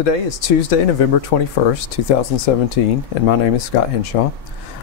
Today is Tuesday, November 21st, 2017, and my name is Scott Henshaw.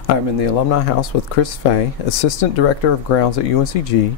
I'm in the Alumni House with Chris Fay, Assistant Director of Grounds at UNCG,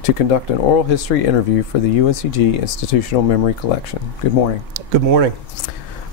to conduct an oral history interview for the UNCG Institutional Memory Collection. Good morning. Good morning.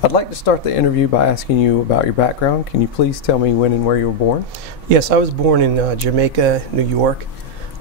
I'd like to start the interview by asking you about your background. Can you please tell me when and where you were born? Yes, I was born in uh, Jamaica, New York.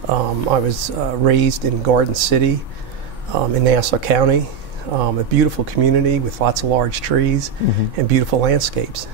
Um, I was uh, raised in Garden City um, in Nassau County, um, a beautiful community with lots of large trees Mhm. and beautiful landscapes.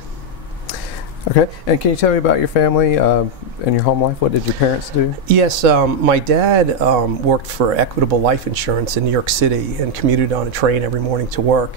Okay, and can you tell me about your family uh, and your home life? What did your parents do? Yes, um, my dad um, worked for Equitable Life Insurance in New York City and commuted on a train every morning to work.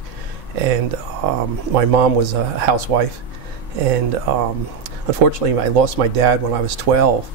And um, my mom was a housewife. And um, unfortunately, I lost my dad when I was 12.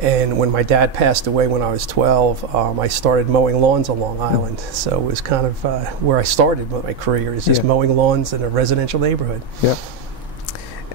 And when my dad passed away when I was 12, um, I started mowing lawns on Long Island. So it was kind of uh, where I started with my career, is just Yeah. mowing lawns in a residential neighborhood. Yeah.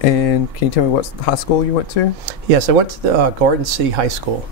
And can you tell me what high school you went to? Yes, I went to the, uh, Garden City High School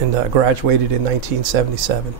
and uh, graduated in 1977.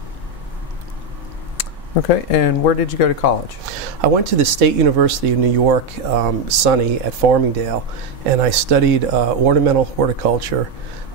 Okay, and where did you go to college? I went to the State University of New York, um, SUNY, at Farmingdale, and I studied uh, ornamental horticulture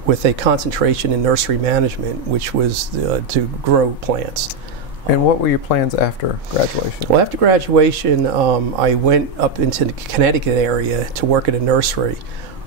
with a concentration in nursery management, which was uh, to grow plants. And what were your plans after graduation? Well, after graduation, um, I went up into the Connecticut area to work at a nursery.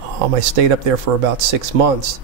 Um, I stayed up there for about six months.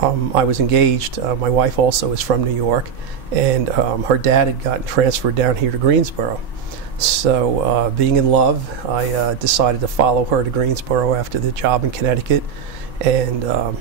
Um, I was engaged. Uh, my wife also is from New York, and um, her dad had gotten transferred down here to Greensboro. So, uh, being in love, I uh, decided to follow her to Greensboro after the job in Connecticut, and um,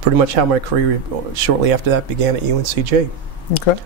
pretty much how my career shortly after that began at UNCG. Okay.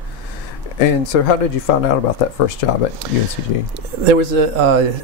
And so, how did you find out about that first job at UNCG? There was a uh,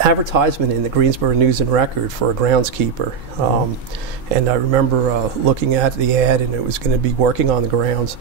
advertisement in the Greensboro News and Record for a groundskeeper, um, and I remember uh, looking at the ad, and it was going to be working on the grounds.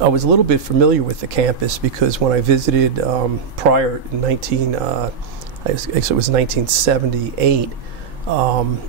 I was a little bit familiar with the campus because when I visited um, prior in 19, uh, I guess it was 1978. Um,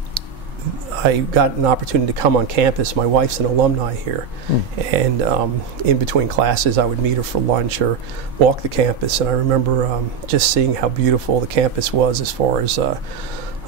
I got an opportunity to come on campus. My wife's an alumni here, Hmm. and um, in between classes, I would meet her for lunch or walk the campus. And I remember um, just seeing how beautiful the campus was, as far as uh,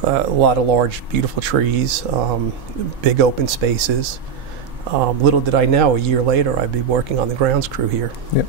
uh, a lot of large, beautiful trees, um, big open spaces. Um, little did I know, a year later, I'd be working on the grounds crew here. Yep.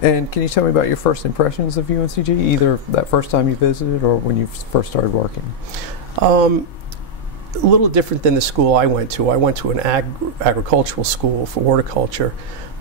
And can you tell me about your first impressions of UNCG, either that first time you visited or when you first started working? Um, a little different than the school I went to. I went to an ag- agricultural school for horticulture,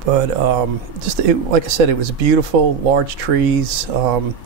but um, just it, like I said, it was beautiful, large trees. Um,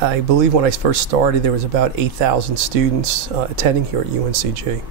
I believe when I first started, there was about 8,000 students uh, attending here at UNCG.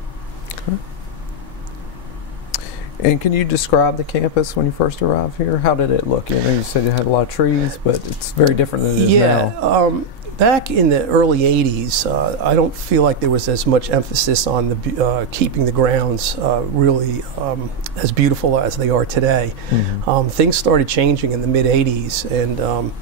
And can you describe the campus when you first arrived here? How did it look? You know, you said it had a lot of trees, but it's very different than it is yeah, now. um, back in the early '80s, uh, I don't feel like there was as much emphasis on the uh, keeping the grounds uh, really um, as beautiful as they are today. Mhm. Um, things started changing in the mid '80s, and um,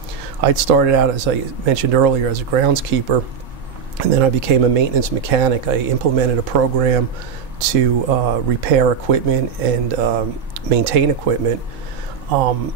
I'd started out, as I mentioned earlier, as a groundskeeper, and then I became a maintenance mechanic. I implemented a program to uh, repair equipment and um, maintain equipment. Um,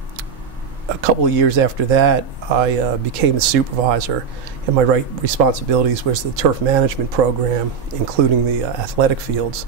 a couple of years after that, I uh, became a supervisor, and my right responsibilities was the turf management program, including the uh, athletic fields.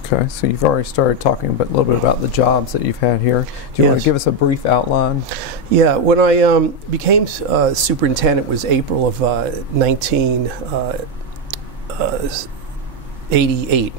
Okay, so you've already started talking a bit- little bit about the jobs that you've had here. Do you want to give us a brief outline? Yeah, when I um, became uh, superintendent was April of uh, 1988.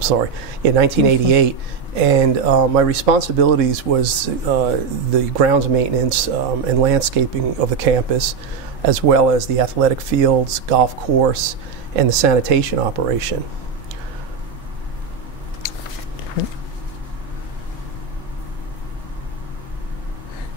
Sorry, in 1988. And uh, my responsibilities was uh, the grounds maintenance um, and landscaping of the campus, as well as the athletic fields, golf course, and the sanitation operation.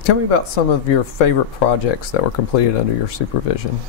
Tell me about some of your favorite projects that were completed under your supervision.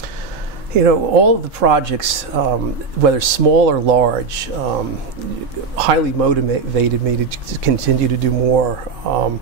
You know, all of the projects, um, whether small or large, um, highly motivated me to, continue to do more. Um,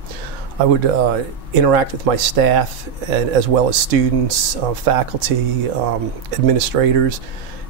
I would uh, interact with my staff and, as well as students, uh, faculty, um, administrators,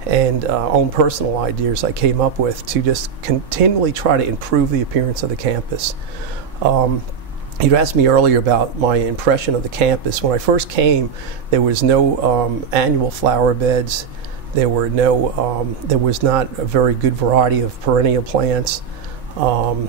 and uh, own personal ideas I came up with to just continually try to improve the appearance of the campus. Um, you asked me earlier about my impression of the campus. When I first came, there was no um, annual flower beds. There were no. Um, there was not a very good variety of perennial plants, um,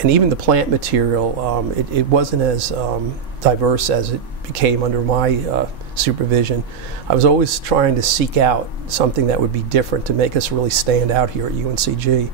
and even the plant material. Um, it, it, wasn't as um, diverse as it became under my uh, supervision. I was always trying to seek out something that would be different to make us really stand out here at UNCG.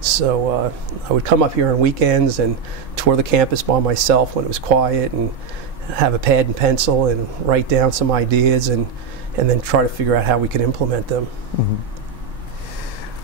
So uh, I would come up here on weekends and tour the campus by myself when it was quiet and have a pad and pencil and write down some ideas and, and then try to figure out how we could implement them. Mm-hmm.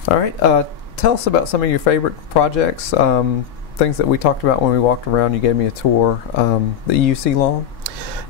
All right. Uh, tell us about some of your favorite projects, um, things that we talked about when we walked around. You gave me a tour. Um, the EUC lawn?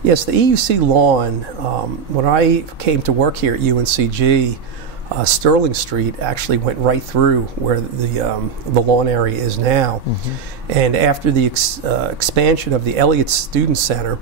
Yes, the EUC lawn, um, when I came to work here at UNCG, uh, Sterling Street actually went right through where the um, the lawn area is now. Mm-hmm. And after the ex- uh, expansion of the Elliott Student Center,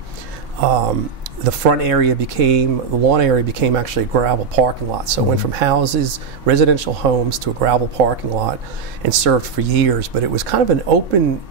um, the front area became the lawn area became actually a gravel parking lot. So mm-hmm. it went mm-hmm. from houses, residential homes, to a gravel parking lot, and served for years. But it was kind of an open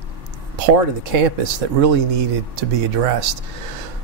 part of the campus that really needed to be addressed.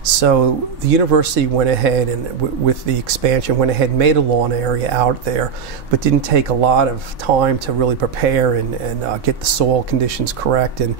So the university went ahead and, with the expansion, went ahead and made a lawn area out there, but didn't take a lot of time to really prepare and, and uh, get the soil conditions correct and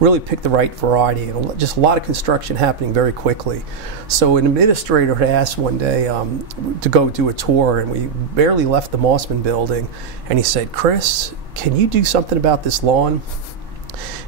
really pick the right variety. And just a lot of construction happening very quickly. So an administrator had asked one day um, to go do a tour, and we barely left the Mossman building, and he said, "Chris, can you do something about this lawn?"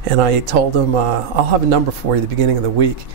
And I told him, uh, "I'll have a number for you at the beginning of the week."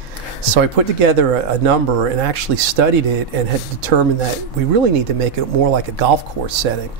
So I put together a, a, number and actually studied it and had determined that we really need to make it more like a golf course setting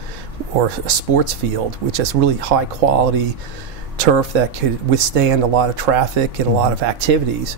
or a sports field, which is really high quality turf that could withstand a lot of traffic and a lot of activities.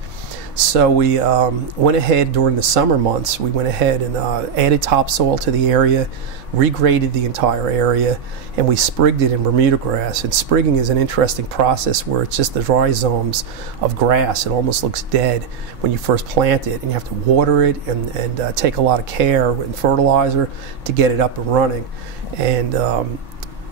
So we um, went ahead during the summer months. We went ahead and uh, added topsoil to the area, regraded the entire area, and we sprigged it in Bermuda grass. And sprigging is an interesting process where it's just the rhizomes of grass. It almost looks dead when you first plant it, and you have to water it and, and uh, take a lot of care and fertilizer to get it up and running. And um,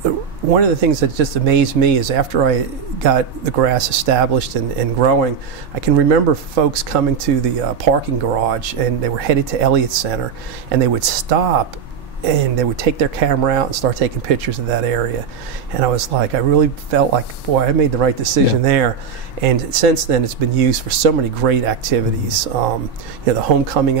one of the things that just amazed me is after I got the grass established and, and growing, I can remember folks coming to the uh, parking garage and they were headed to Elliott Center and they would stop and they would take their camera out and start taking pictures of that area. And I was like, I really felt like, boy, I made the right decision yeah. there. And since then, it's been used for so many great activities. Um, you know, the homecoming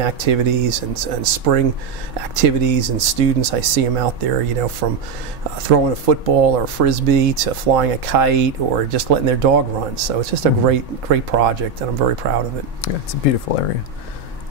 activities and, and, spring activities, and students. I see them out there. You know, from uh, throwing a football or a frisbee to flying a kite or just letting their dog run. So it's just a mm-hmm. great, great project, and I'm very proud of it. Yeah, it's a beautiful area.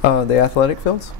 Uh, the athletic fields.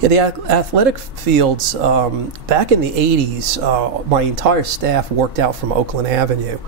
Yeah, the athletic fields, um, back in the 80s, uh, my entire staff worked out from Oakland Avenue.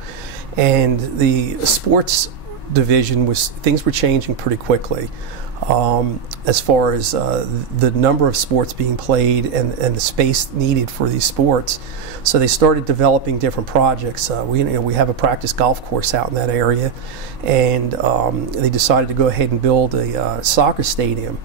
And the sports division was, things were changing pretty quickly. Um, as far as uh, the number of sports being played and, and the space needed for these sports. So they started developing different projects. Uh, we, you know, we have a practice golf course out in that area, and um, they decided to go ahead and build a uh, soccer stadium.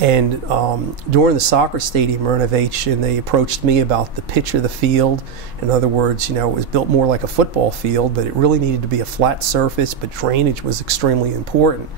And um, during the soccer stadium renovation, they approached me about the pitch of the field. In other words, you know, it was built more like a football field, but it really needed to be a flat surface, but drainage was extremely important.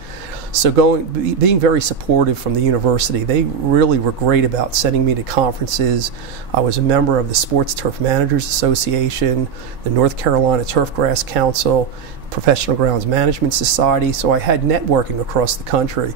So going, being very supportive from the university, they really were great about sending me to conferences. I was a member of the Sports Turf Managers Association, the North Carolina Turfgrass Council, Professional Grounds Management Society, so I had networking across the country.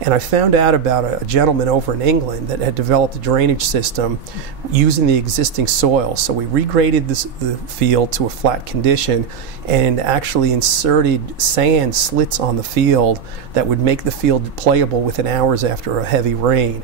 And I found out about a, a gentleman over in England that had developed a drainage system using the existing soil. So we regraded this, the field to a flat condition and actually inserted sand slits on the field that would make the field playable within hours after a heavy rain.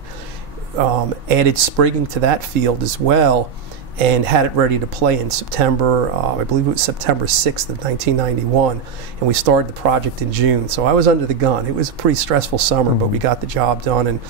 Um, added sprigging to that field as well and had it ready to play in September, uh, I believe it was September 6th of 1991, and we started the project in June. So I was under the gun. It was a pretty stressful summer, mm-hmm. but we got the job done, and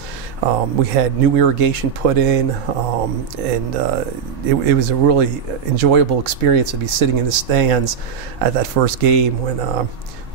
um, we had new irrigation put in, um, and uh, it, it, was a really enjoyable experience to be sitting in the stands at that first game when uh,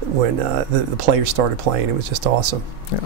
when uh, the, the players started playing. It was just awesome. Yeah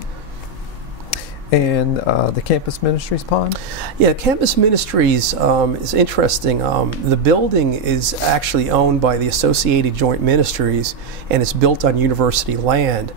and uh, the campus ministries pond yeah campus ministries um, is interesting um, the building is actually owned by the associated joint ministries and it's built on university land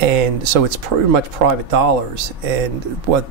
and so it's pretty much private dollars. And what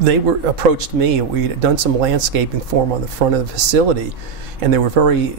they were approached me, we had done some landscaping for them on the front of the facility, and they were very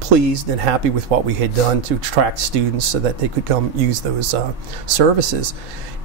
pleased and happy with what we had done to attract students so that they could come use those uh, services.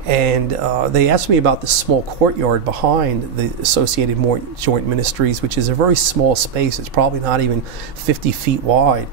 And uh, they asked me about the small courtyard behind the Associated Joint Ministries, which is a very small space. It's probably not even 50 feet wide.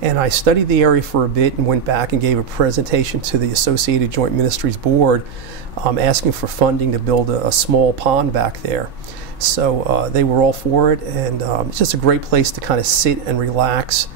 And I studied the area for a bit and went back and gave a presentation to the Associated Joint Ministries Board um, asking for funding to build a, a small pond back there. So uh, they were all for it, and um, it's just a great place to kind of sit and relax,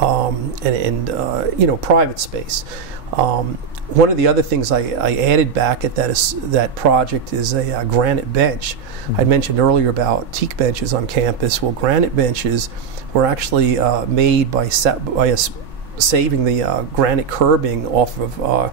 um, and, and uh, you know, private space. Um, one of the other things I, I, added back at that is, that project is a, a granite bench. Mm-hmm. I mentioned earlier about teak benches on campus. Well, granite benches were actually uh, made by, sa- by us saving the uh, granite curbing off of uh,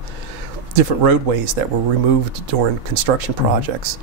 different roadways that were removed during construction mm-hmm. projects.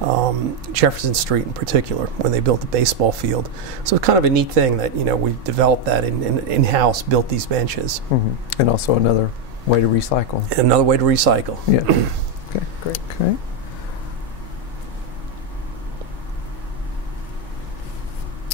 Um, Jefferson Street in particular, when they built the baseball field. So it's kind of a neat thing that you know we developed that in, in, in house, built these benches, mm-hmm. and also another way to recycle. Another way to recycle. Yeah. okay. Great. Okay.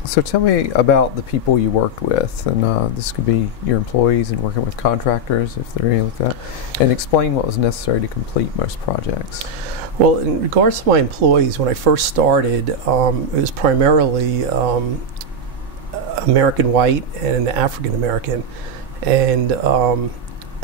So tell me about the people you worked with, and uh, this could be your employees and working with contractors, if there are any like that, and explain what was necessary to complete most projects. Well, in regards to my employees, when I first started, um, it was primarily um, American white and African American, and um,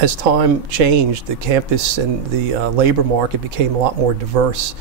as time changed, the campus and the uh, labor market became a lot more diverse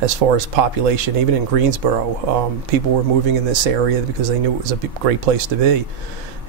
as far as population. Even in Greensboro, um, people were moving in this area because they knew it was a great place to be.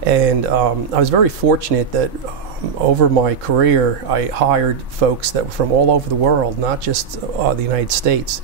And um, I was very fortunate that um, over my career, I hired folks that were from all over the world, not just uh, the United States.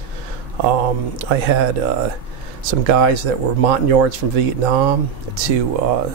Um, I had uh, some guys that were Montagnards from Vietnam to uh,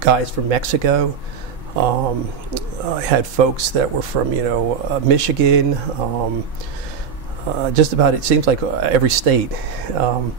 guys from Mexico. Um, I had folks that were from, you know, uh, Michigan. Um, uh, just about it seems like uh, every state. Um,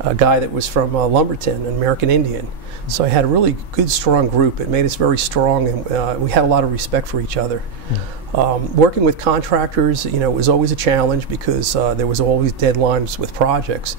a guy that was from uh, Lumberton, an American Indian. So I had a really good, strong group. It made us very strong, and uh, we had a lot of respect for each other. Mm. Um, working with contractors, you know, was always a challenge because uh, there was always deadlines with projects,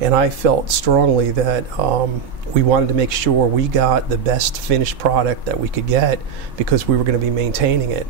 and I felt strongly that um, we wanted to make sure we got the best finished product that we could get because we were going to be maintaining it.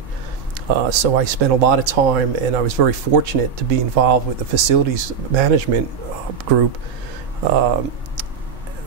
Uh, so I spent a lot of time, and I was very fortunate to be involved with the facilities management uh, group, um,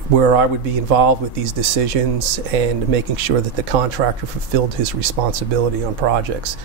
where I would be involved with these decisions and making sure that the contractor fulfilled his responsibility on projects,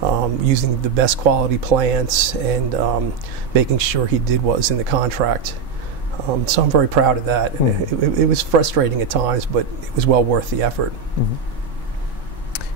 um, using the best quality plants and um, making sure he did what was in the contract. Um, so I'm very proud of that. And it, it, it, was frustrating at times, but it was well worth the effort. Mm-hmm.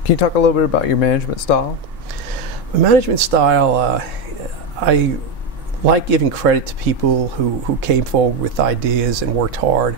Can you talk a little bit about your management style? My management style, uh, I like giving credit to people who, who came forward with ideas and worked hard.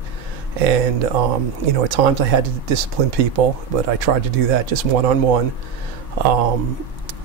And, um, you know, at times I had to discipline people, but I tried to do that just one on one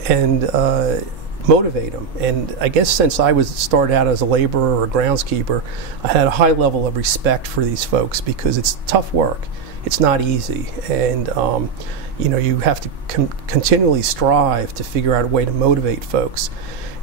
and uh, motivate them. And I guess since I was started out as a laborer or a groundskeeper, I had a high level of respect for these folks because it's tough work. It's not easy. And, um, you know, you have to con- continually strive to figure out a way to motivate folks.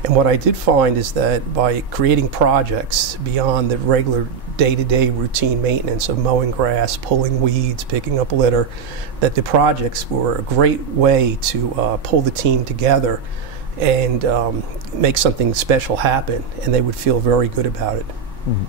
And what I did find is that by creating projects beyond the regular day to day routine maintenance of mowing grass, pulling weeds, picking up litter, that the projects were a great way to uh, pull the team together and um, make something special happen, and they would feel very good about it. Mm-hmm.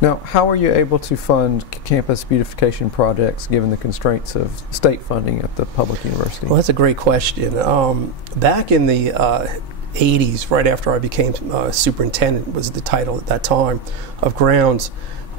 Now, how are you able to fund campus beautification projects given the constraints of state funding at the public university? Well, that's a great question. Um, back in the uh, 80s, right after I became uh, superintendent, was the title at that time of grounds.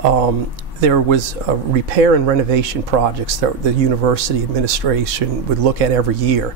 Um, there was repair and renovation projects that the university administration would look at every year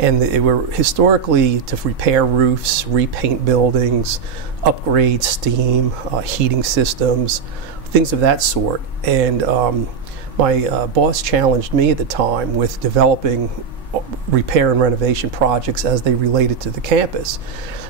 and they were historically to repair roofs, repaint buildings, upgrade steam, uh, heating systems, things of that sort. And um, my uh, boss challenged me at the time with developing uh, repair and renovation projects as they related to the campus.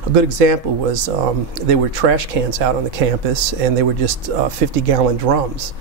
A good example was um, there were trash cans out on the campus, and they were just uh, 50 gallon drums.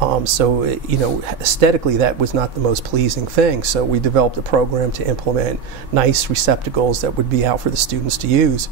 Um, so, it- you know, aesthetically, that was not the most pleasing thing. So, we developed a program to implement nice receptacles that would be out for the students to use.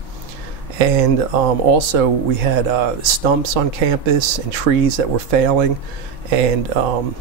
And um, also, we had uh, stumps on campus and trees that were failing. And um,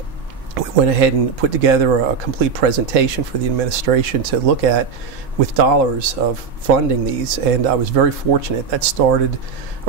we went ahead and put together a complete presentation for the administration to look at with dollars of funding these. And I was very fortunate. That started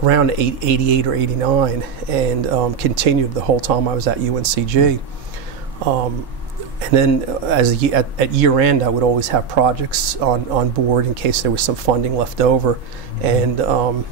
around 88 or 89 and um, continued the whole time I was at UNCG. Um, and then uh, as a, at, at year end, I would always have projects on, on board in case there was some funding left over. And um,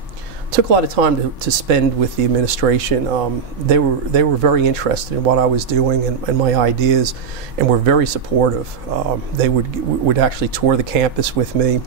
took a lot of time to, to spend with the administration. Um, they were they were very interested in what I was doing and, and my ideas, and were very supportive. Um, they would would actually tour the campus with me,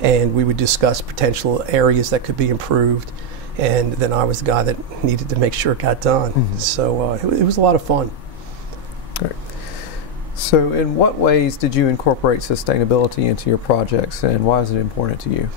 and we would discuss potential areas that could be improved. And then I was the guy that needed to make sure it got done. So uh, it, it was a lot of fun. Great. So, in what ways did you incorporate sustainability into your projects, and why is it important to you?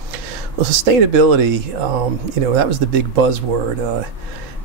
Well, sustainability, um, you know, that was the big buzzword uh,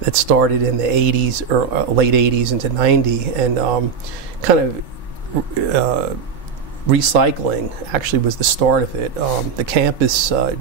that started in the 80s or uh, late 80s into 90, and um, kind of uh, recycling actually was the start of it. Um, the campus uh,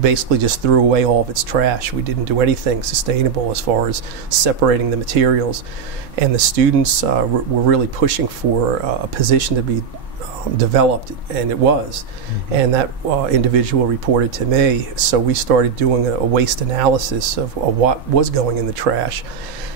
basically just threw away all of its trash. We didn't do anything sustainable as far as separating the materials, and the students uh, were, were really pushing for uh, a position to be um, developed, and it was. And that uh, individual reported to me, so we started doing a, a waste analysis of, of what was going in the trash.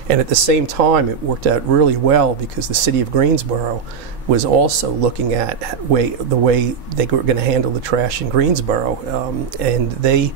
And at the same time, it worked out really well because the city of Greensboro was also looking at way, the way they were going to handle the trash in Greensboro. Um, and they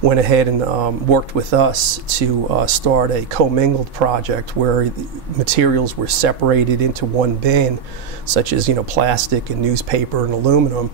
went ahead and um, worked with us to uh, start a commingled project where materials were separated into one bin, such as you know plastic and newspaper and aluminum,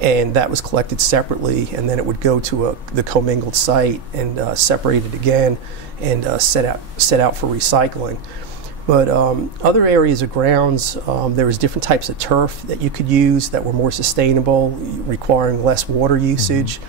and that was collected separately, and then it would go to a, the commingled site and uh, separated again and uh, set out set out for recycling. But um, other areas of grounds, um, there was different types of turf that you could use that were more sustainable, requiring less water usage,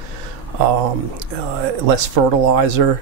um, uh, less fertilizer,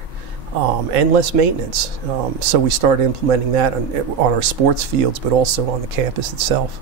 um, and less maintenance. Um, so we started implementing that on, on our sports fields, but also on the campus itself.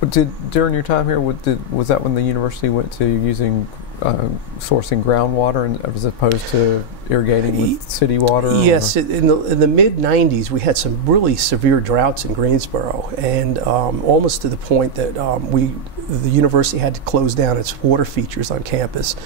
What Did during your time here, what did, was that when the university went to using uh, sourcing groundwater and, as opposed to irrigating with city water? Yes, in in the, in the mid 90s, we had some really severe droughts in Greensboro, and um, almost to the point that um, we, the university had to close down its water features on campus,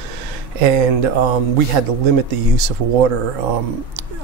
and um, we had to limit the use of water.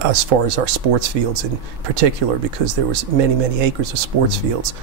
As far as our sports fields in particular, because there was many, many acres of sports fields.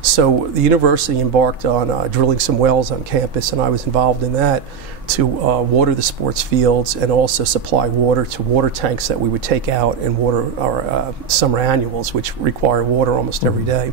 So the university embarked on uh, drilling some wells on campus, and I was involved in that to uh, water the sports fields and also supply water to water tanks that we would take out and water our uh, summer annuals, which require water almost every day.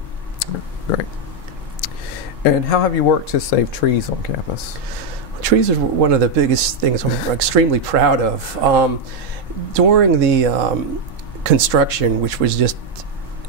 Great. And how have you worked to save trees on campus? Trees are one of the biggest things I'm extremely proud of. Um, during the um, construction, which was just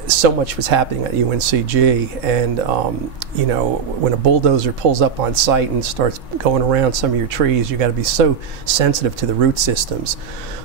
so much was happening at UNCG, and um, you know when a bulldozer pulls up on site and starts going around some of your trees, you got to be so sensitive to the root systems.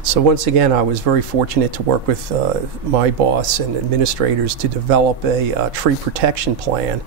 So once again, I was very fortunate to work with uh, my boss and administrators to develop a uh, tree protection plan,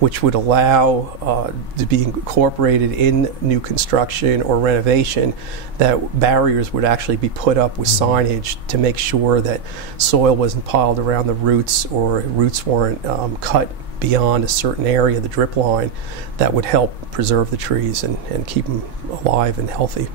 which would allow uh, to be incorporated in new construction or renovation that barriers would actually be put up with signage to make sure that soil wasn't piled around the roots or roots weren't um, cut beyond a certain area of the drip line that would help preserve the trees and, and keep them alive and healthy.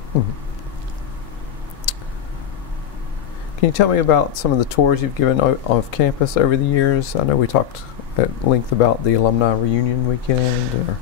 Can you tell me about some of the tours you've given o- of campus over the years? I know we talked at length about the alumni reunion weekend. Or,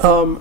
Um,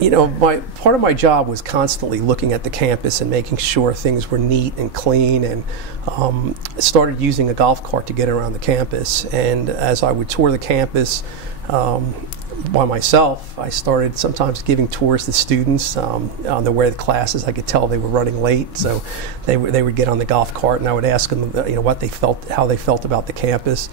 you know, my part of my job was constantly looking at the campus and making sure things were neat and clean. And um, started using a golf cart to get around the campus. And as I would tour the campus, um, by myself, I started sometimes giving tours to students um, on the way to classes. I could tell they were running late, so they, w- they would get on the golf cart, and I would ask them, you know, what they felt, how they felt about the campus.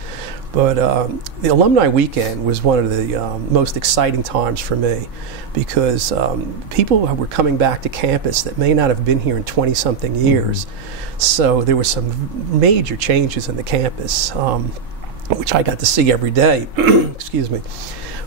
But um, the alumni weekend was one of the um, most exciting times for me because um, people were coming back to campus that may not have been here in 20 something years. Mm-hmm. So there were some major changes in the campus, um, which I got to see every day. Excuse me.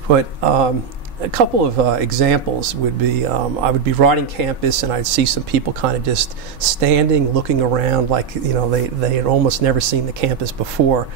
But um, a couple of uh, examples would be um, I would be riding campus and I'd see some people kind of just standing, looking around like you know they, they had almost never seen the campus before,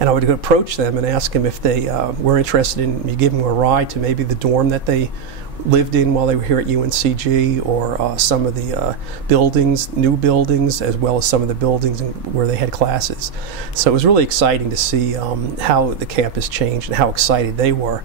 and I would approach them and ask them if they uh, were interested in me giving them a ride to maybe the dorm that they lived in while they were here at UNCG or uh, some of the uh, buildings, new buildings, as well as some of the buildings where they had classes. So it was really exciting to see um, how the campus changed and how excited they were.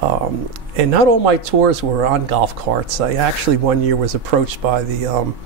Um, and not all my tours were on golf carts. I actually one year was approached by the um,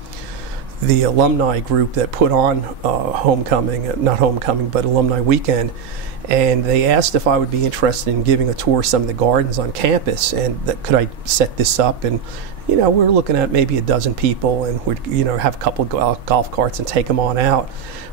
the alumni group that put on uh, homecoming, uh, not homecoming, but alumni weekend, and they asked if I would be interested in giving a tour of some of the gardens on campus, and that could I set this up and. You know, we are looking at maybe a dozen people, and we'd you know have a couple of golf carts and take them on out.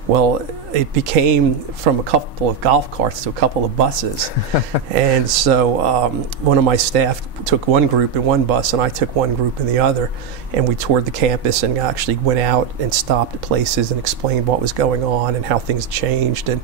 Well, it became from a couple of golf carts to a couple of buses. and so um, one of my staff took one group in one bus, and I took one group in the other. And we toured the campus and actually went out and stopped at places and explained what was going on and how things changed. And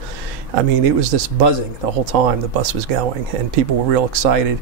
I mean, it was just buzzing the whole time the bus was going, and people were real excited.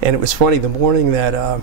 And it was funny the morning that uh,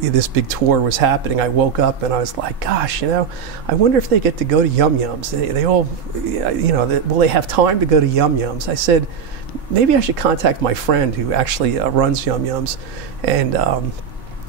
this big tour was happening, I woke up and I was like, gosh, you know, I wonder if they get to go to Yum Yums. They, they all, you know, they, will they have time to go to Yum Yums? I said, maybe I should contact my friend who actually uh, runs Yum Yums. And um,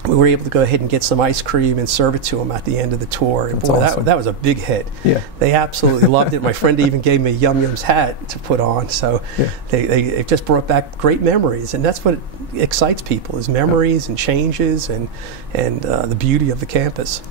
we were able to go ahead and get some ice cream and serve it to them at the end of the tour. And That's boy, awesome. that, that was a big hit. Yeah. They absolutely loved it. My friend even gave me a Yum Yums hat to put on. So Yeah. they, they it just brought back great memories. And that's what excites people is memories and changes and, and uh, the beauty of the campus.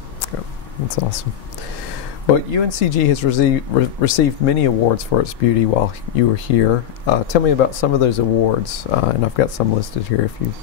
That's awesome. Well, UNCG has received, re- received many awards for its beauty while you were here. Uh, tell me about some of those awards, uh, and I've got some listed here if you.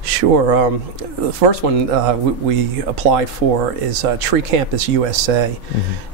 Sure. Um, the first one uh, we, we applied for is uh, Tree Campus USA,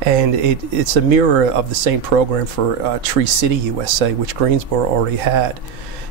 and it, it's a mirror of the same program for uh, Tree City USA, which Greensboro already had.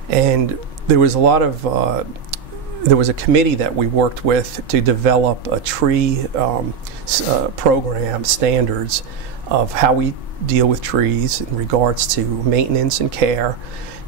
And there was a lot of uh, there was a committee that we worked with to develop a tree um, s- uh, program standards of how we deal with trees in regards to maintenance and care.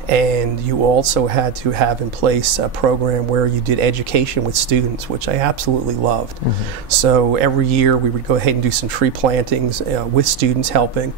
And you also had to have in place a program where you did education with students, which I absolutely loved. So every year we would go ahead and do some tree plantings uh, with students helping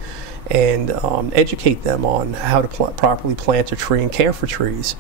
and um, educate them on how to pl- properly plant a tree and care for trees.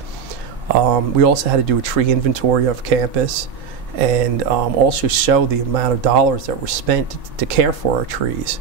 Um, we also had to do a tree inventory of campus and um, also show the amount of dollars that were spent to, care for our trees.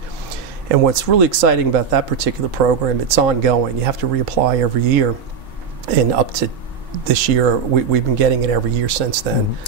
And what's really exciting about that particular program, it's ongoing. You have to reapply every year. And up to this year, we, we've been getting it every year since then.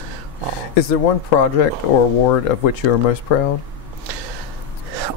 Uh, Is there one project or award of which you are most proud?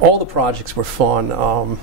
all the projects were fun, um,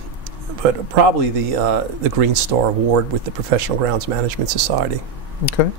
but probably the, uh, the Green Star Award with the Professional Grounds Management Society. Okay.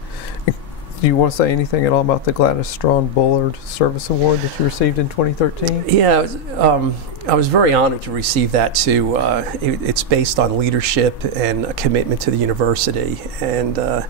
Do you want to say anything at all about the Gladys Strawn Bullard Service Award that you received in 2013? Yeah, um, I was very honored to receive that too. Uh, it, it's based on leadership and a commitment to the university, and uh,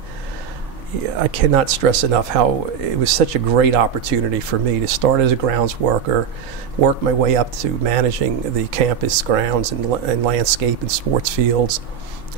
I cannot stress enough how it was such a great opportunity for me to start as a grounds worker, work my way up to managing the campus grounds and, and landscape and sports fields.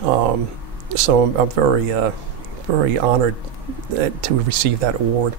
Um, so I'm, I'm very, uh, very honored uh, to receive that award.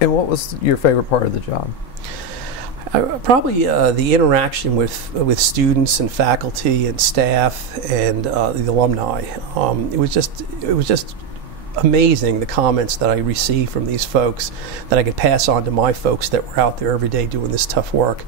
And what was your favorite part of the job? Uh, probably uh, the interaction with with students and faculty and staff and uh, the alumni. Um, it was just it was just amazing the comments that I received from these folks that I could pass on to my folks that were out there every day doing this tough work.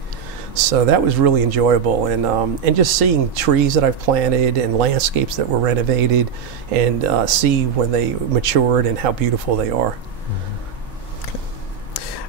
So that was really enjoyable, and um, and just seeing trees that I've planted and landscapes that were renovated, and uh, see when they matured and how beautiful they are.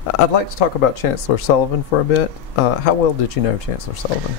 I'd like to talk about Chancellor Sullivan for a bit. Uh, how well did you know Chancellor Sullivan?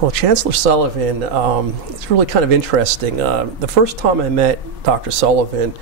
Well, Chancellor Sullivan, um, it's really kind of interesting. Uh, the first time I met Dr. Sullivan,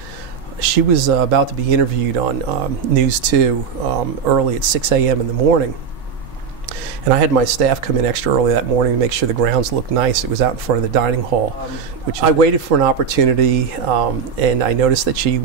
she was uh, about to be interviewed on um, News 2 um, early at 6 a.m. in the morning. And I had my staff come in extra early that morning to make sure the grounds looked nice. It was out in front of the dining hall. Which I waited for an opportunity, um, and I noticed that she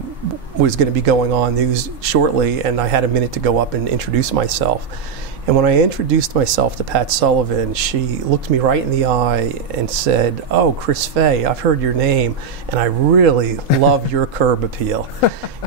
was going to be going on news shortly, and I had a minute to go up and introduce myself. And when I introduced myself to Pat Sullivan, she looked me right in the eye and said, Oh, Chris Fay, I've heard your name, and I really love your curb appeal.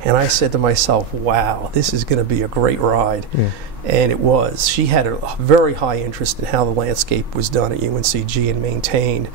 and I said to myself, Wow, this is going to be a great ride. Yeah. And it was. She had a very high interest in how the landscape was done at UNCG and maintained.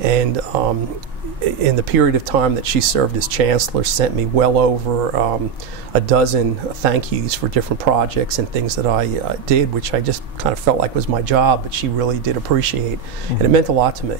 And um, in the period of time that she served as chancellor, sent me well over um, a dozen thank yous for different projects and things that I uh, did, which I just kind of felt like was my job, but she really did appreciate, mm-hmm. and it mm-hmm. meant a lot to me.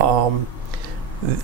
Um,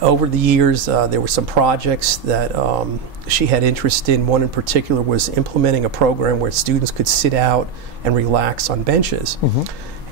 over the years, uh, there were some projects that um, she had interest in. One in particular was implementing a program where students could sit out and relax on benches. Mm-hmm.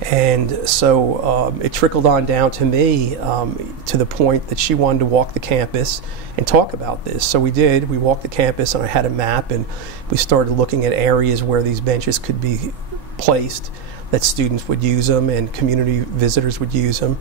And so um, it trickled on down to me um, to the point that she wanted to walk the campus and talk about this. So we did. We walked the campus, and I had a map, and we started looking at areas where these benches could be placed, that students would use them and community visitors would use them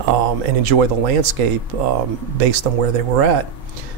um, and enjoy the landscape um, based on where they were at.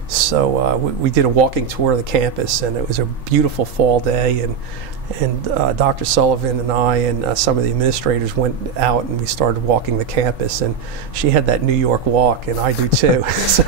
So uh, we, we, did a walking tour of the campus, and it was a beautiful fall day, and and uh, Dr. Sullivan and I and uh, some of the administrators went out and we started walking the campus. And she had that New York walk, and I do too. so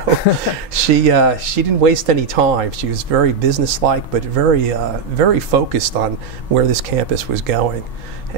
she uh, she didn't waste any time. She was very businesslike, but very uh, very focused on where this campus was going.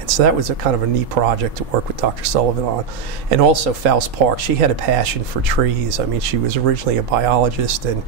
And so that was a kind of a neat project to work with Dr. Sullivan on. And also Foust Park. She had a passion for trees. I mean, she was originally a biologist and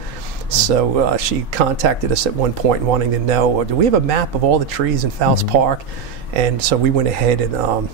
so uh, she contacted us at one point wanting to know, do we have a map of all the trees in Foust mm-hmm. Park? And so we went ahead and um,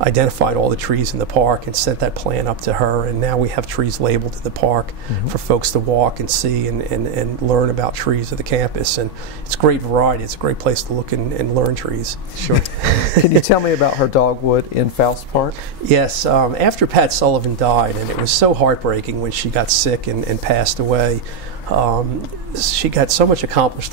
identified all the trees in the park and sent that plan up to her. And now we have trees labeled in the park mm-hmm. for folks to walk and see and, and, and learn about trees of the campus. And it's great variety. It's a great place to look and, and learn trees. Sure. Can you tell me about her dogwood in Foust Park? Yes. Um, after Pat Sullivan died, and it was so heartbreaking when she got sick and, and passed away. Um, she got so much accomplished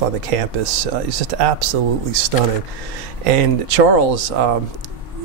on the campus. Uh, it's just absolutely stunning. And Charles um,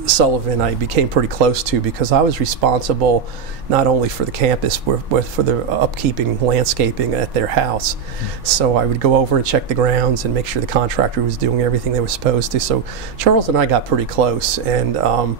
Sullivan, I became pretty close to because I was responsible not only for the campus but for the upkeeping landscaping at their house. Mm-hmm. So I would go over and check the grounds and make sure the contractor was doing everything they were supposed to. So Charles and I got pretty close. And um,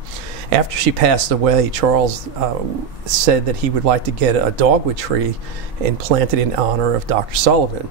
after she passed away, Charles uh, said that he would like to get a dogwood tree and plant it in honor of Dr. Sullivan.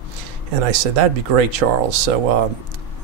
And I said, that'd be great, Charles. So uh,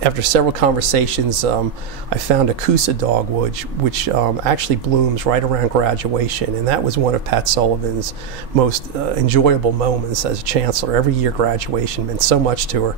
after several conversations, um, I found a Kousa dogwood, which um, actually blooms right around graduation, and that was one of Pat Sullivan's most uh, enjoyable moments as a chancellor. Every year, graduation meant so much to her,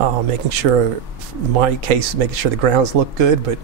uh, making sure, in my case, making sure the grounds look good, but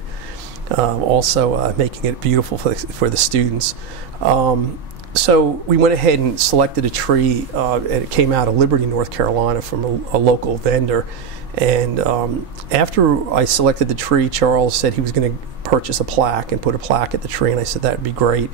um, also uh, making it beautiful for the, for the students. Um, so we went ahead and selected a tree, uh, and it came out of Liberty, North Carolina, from a, a local vendor. And um, after I selected the tree, Charles said he was going to purchase a plaque and put a plaque at the tree, and I said that'd be great.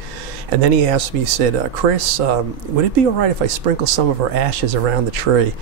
And then he asked me, he said, uh, "Chris, um, would it be all right if I sprinkle some of our ashes around the tree?"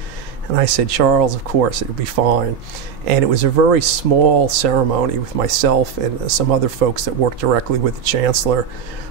And I said, "Charles, of course, it would be fine." And it was a very small ceremony with myself and some other folks that worked directly with the chancellor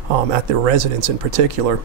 um, at their residence in particular,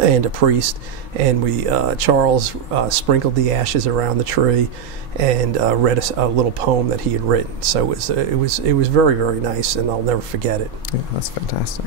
and a priest. And we, uh, Charles, uh, sprinkled the ashes around the tree and uh, read a, a, little poem that he had written. So it was, it was, it was very, very nice, and I'll never forget it. Yeah, that's fantastic.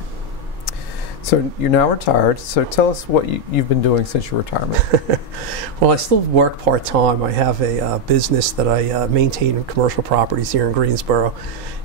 So you're now retired. So tell us what you, have been doing since your retirement. well, I still work part time. I have a uh, business that I uh, maintain commercial properties here in Greensboro,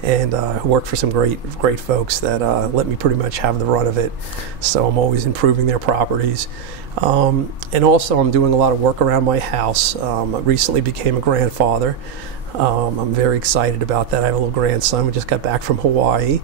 and uh, work for some great great folks that uh, let me pretty much have the run of it. So I'm always improving their properties. Um, and also, I'm doing a lot of work around my house. Um, I recently became a grandfather. Um, I'm very excited about that. I have a little grandson. We just got back from Hawaii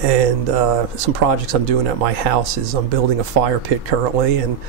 And uh, some projects I'm doing at my house is I'm building a fire pit currently, and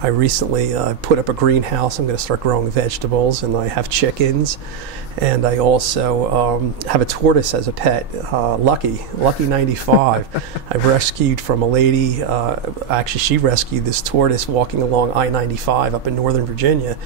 I recently uh, put up a greenhouse. I'm going to start growing vegetables, and I have chickens, and I also um, have a tortoise as a pet, uh, Lucky, Lucky 95. I rescued from a lady. Uh, actually, she rescued this tortoise walking along I-95 up in Northern Virginia,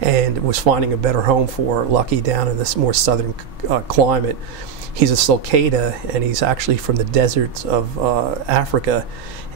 and was finding a better home for Lucky down in this more southern uh, climate he's a sulcata and he's actually from the deserts of uh, Africa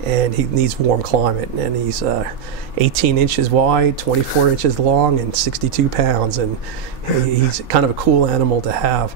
and he needs warm climate. And he's uh, 18 inches wide 24 inches long and 62 pounds. And he's kind of a cool animal to have.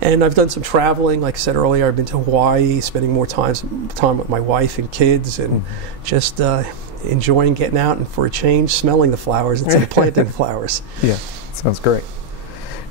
And I've done some traveling. Like I said earlier I've been to Hawaii spending more time time with my wife and kids and mm-hmm. just uh, enjoying getting out and for a change smelling the flowers. Instead of planting flowers. Yeah sounds great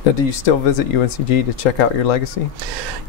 now, do you still visit UNCG to check out your legacy?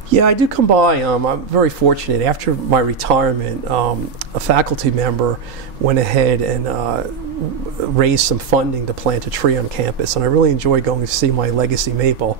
Yeah, I do come by. Um, I'm very fortunate. After my retirement, um, a faculty member went ahead and uh, raised some funding to plant a tree on campus, and I really enjoy going to see my legacy maple,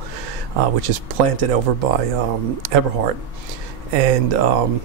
uh, which is planted over by um, Eberhart. And um,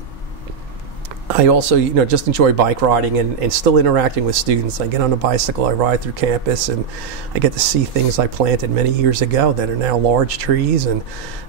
I also, you know, just enjoy bike riding and, and still interacting with students. I get on a bicycle, I ride through campus, and I get to see things I planted many years ago that are now large trees and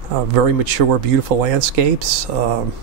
uh, very mature, beautiful landscapes. Um,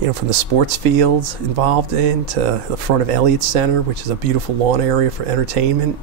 you know, from the sports fields involved in to the front of Elliott Center, which is a beautiful lawn area for entertainment.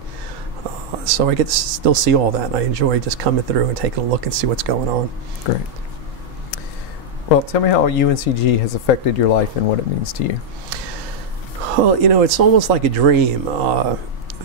Uh, so I get to still see all that, and I enjoy just coming through and taking a look and see what's going on. Great. Well, tell me how UNCG has affected your life and what it means to you. Well, you know, it's almost like a dream. Uh,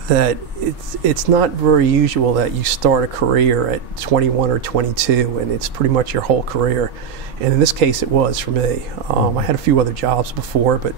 that it's it's not very usual that you start a career at 21 or 22, and it's pretty much your whole career. And in this case, it was for me. Um, I had a few other jobs before, but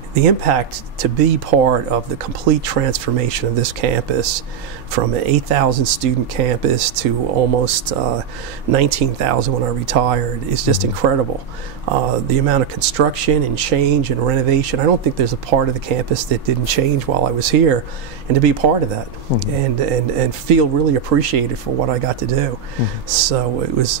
the impact to be part of the complete transformation of this campus from an 8,000 student campus to almost uh, 19,000 when I retired is just mm-hmm. incredible. Uh, the amount of construction and change and renovation, I don't think there's a part of the campus that didn't change while I was here. And to be part of that mm-hmm. and, and, and feel really appreciated for what I got to do. Mm-hmm. So it was,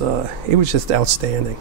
uh, it was just outstanding.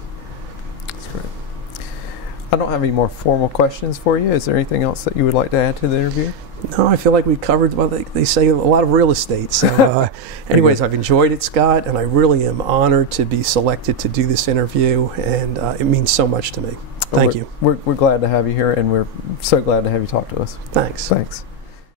I don't have any more formal questions for you. Is there anything else that you would like to add to the interview? No, I feel like we covered, well, they, they say a lot of real estate. So, uh, anyways, I've enjoyed it, Scott, and I really am honored to be selected to do this interview, and uh, it means so much to me. Thank we're, you. We're, we're glad to have you here, and we're so glad to have you talk to us. Thanks. Thanks.